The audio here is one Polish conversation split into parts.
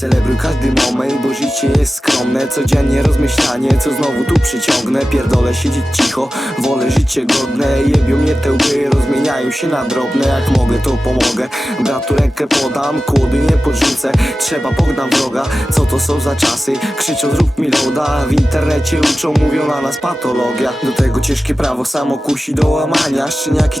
Celebruj każdy moment, bo życie jest skromne. Codziennie rozmyślanie, co znowu tu przyciągnę. Pierdolę siedzieć cicho, wolę życie godne. Jebią mnie te łby, rozmieniają się na drobne. Jak mogę to pomogę, bratu rękę podam Kłody nie podrzucę, trzeba pognam wroga. Co to są za czasy, krzyczą zrób mi loada W internecie uczą, mówią na nas patologia. Do tego ciężkie prawo samo kusi do łamania. Szczeniaki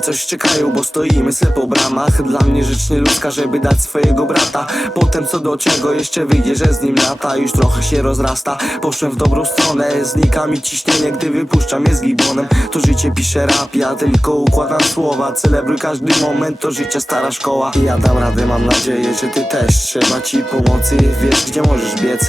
coś czekają, bo stoimy se po bramach. Dla mnie rzecz nieludzka, żeby dać swojego brata. Potem co do czego jeszcze wyjdzie, że z nim lata. Już trochę się rozrasta, poszłem w dobrą stronę. Znika mi ciśnienie, gdy wypuszczam je z gibonem. To życie pisze rap, ja tylko układam słowa. Celebruj każdy moment, to życia stara szkoła. I ja dam radę, mam nadzieję, że ty też. Trzeba ci pomocy, wiesz gdzie możesz biec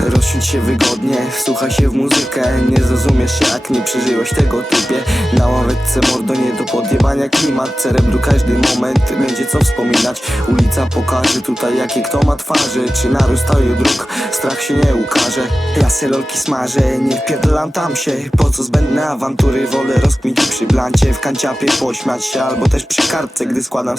Rozsiądź się wygodnie, słuchaj się w muzykę. Nie zrozumiesz jak nie przeżyłeś tego typie Na ławeczce mordo nie do podjebania klimat. Cerebru każdy moment będzie co wspominać. Ulica pokaże tutaj jakie kto ma twarze. Czy na rozstaju dróg strach się nie ukaże. Ja se lolki smażę, nie wpierdalam tam się. Po co zbędne awantury, wolę rozkminić przy blancie. W kanciapie pośmiać się albo też przy kartce Gdy składam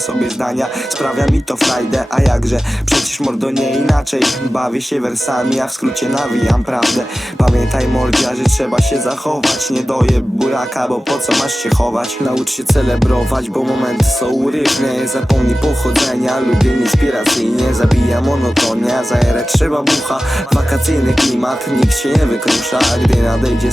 sobie zdania, sprawia mi to frajdę A jakże, przecież mordo nie inaczej. Bawię się wersami, a w skrócie nawijam prawdę. Pamiętaj mordzia, że trzeba się zachować. Nie doje buraka, bo po co masz się chować? Naucz się celebrować, bo momenty są urywne Zapomnij pochodzenia, lubię inspiracyjnie. Zabija monotonia, za trzeba bucha. Wakacyjny klimat, nikt się nie wykrusza. Gdy nadejdzie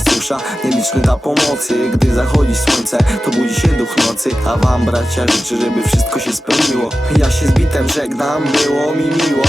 susza, nieliczny da pomocy. Gdy zachodzi słońce, to budzi się duch nocy. A wam bracia życzę, żeby wszystko się spełniło. Ja się z bitem żegnam, było mi miło.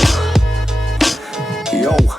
Yo